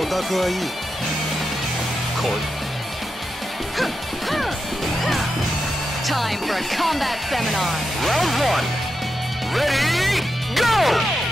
オタクはいい来い Time for a combat seminar. Round one. Ready, go!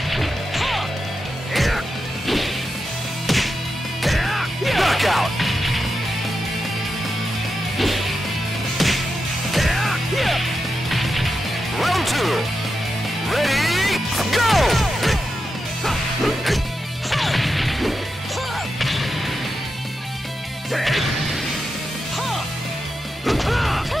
Ha!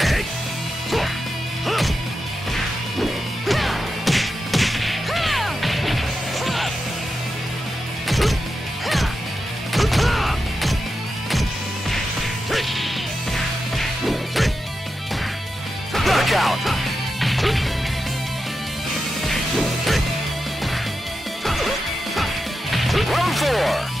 Round four.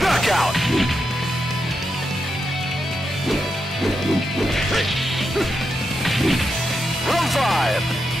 Knockout! Round five.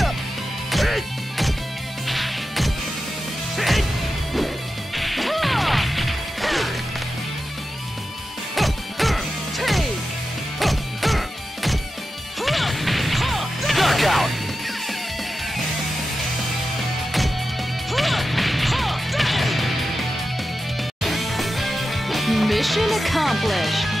Mission accomplished.